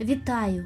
Вітаю!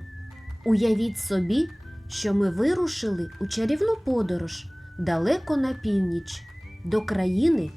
Уявіть собі, що ми вирушили у чарівну подорож далеко на північ, до країни,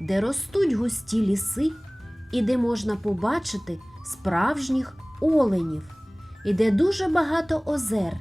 де ростуть густі ліси і де можна побачити справжніх оленів, і де дуже багато озер.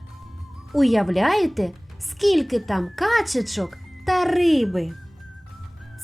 Уявляєте, скільки там качечок та риби?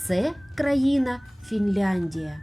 Це країна Фінляндія.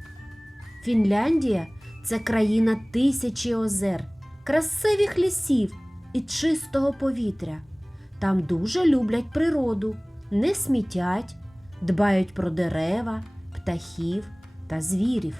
Фінляндія це країна тисячі озер, красивих лісів і чистого повітря. Там дуже люблять природу, не смітять, дбають про дерева, птахів та звірів.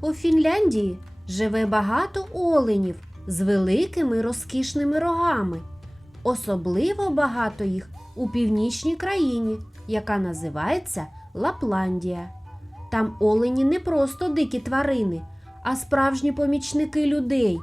У Фінляндії живе багато оленів з великими розкішними рогами. Особливо багато їх у північній країні, яка називається Лапландія. Там олені не просто дикі тварини, а справжні помічники людей.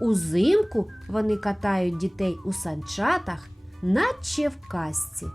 Узимку вони катають дітей у санчатах, наче в казці.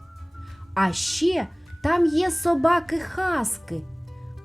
А ще там є собаки хаски,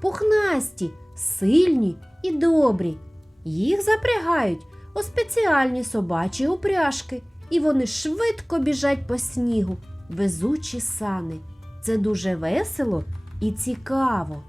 пухнасті, сильні і добрі. Їх запрягають у спеціальні собачі упряжки, і вони швидко біжать по снігу, везучі сани. Це дуже весело і цікаво.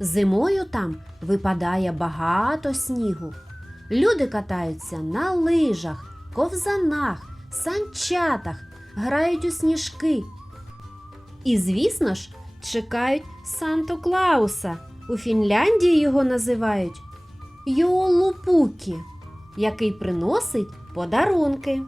Зимою там випадає багато снігу. Люди катаються на лижах, ковзанах, санчатах, грають у сніжки. І, звісно ж, чекають Санту Клауса. У Фінляндії його називають Йолупукі, який приносить подарунки.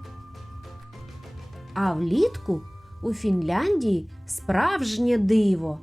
А влітку у Фінляндії справжнє диво.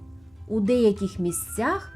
У деяких місцях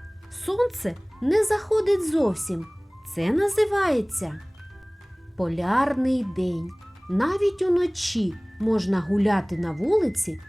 сонце не заходить зовсім. Це називається полярний день. Навіть уночі можна гуляти на вулиці,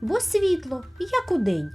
бо світло, як удень.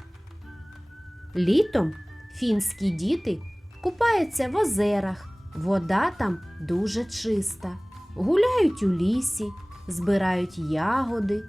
Літом фінські діти купаються в озерах, вода там дуже чиста, гуляють у лісі, збирають ягоди,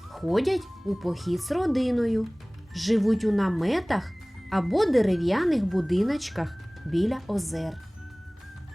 ходять у похід з родиною, живуть у наметах або дерев'яних будиночках біля озер.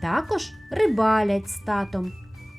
Також рибалять з татом,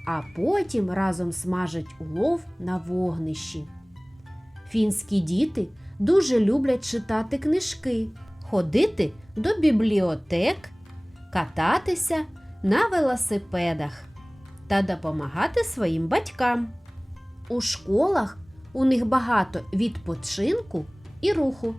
а потім разом смажать улов на вогнищі. Фінські діти дуже люблять читати книжки, ходити до бібліотек, кататися на велосипедах та допомагати своїм батькам. У школах у них багато відпочинку і руху,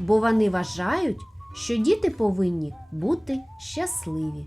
бо вони вважають, що діти повинні бути щасливі.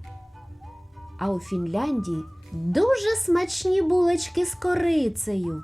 А у Фінляндії дуже смачні булочки з корицею,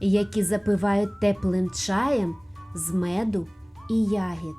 які запивають теплим чаєм з меду і ягід.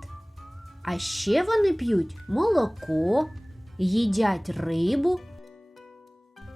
А ще вони п'ють молоко, їдять рибу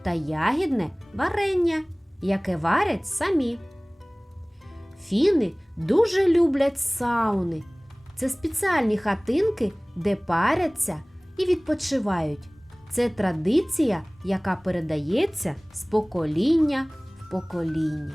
та ягідне варення, яке варять самі. Фіни дуже люблять сауни. Це спеціальні хатинки, де паряться і відпочивають. Це традиція, яка передається з покоління в покоління.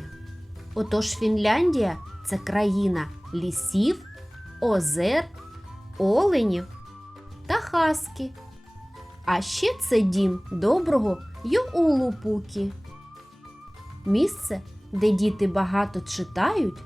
Отож Фінляндія це країна лісів, озер, оленів та хаски. А ще це дім доброго Юулупукі. Місце, де діти багато читають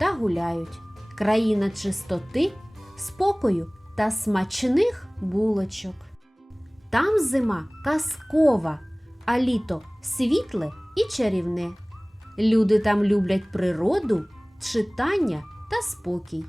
та гуляють. Країна чистоти, спокою та смачних булочок. Там зима казкова, а літо світле і чарівне. Люди там люблять природу, читання та спокій.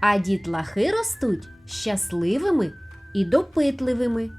А дітлахи ростуть щасливими і допитливими.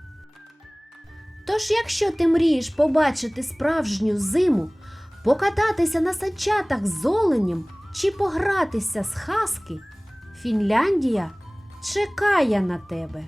Тож, якщо ти мрієш побачити справжню зиму, покататися на санчатах з оленем чи погратися з хаски, Фінляндія чекає на тебе.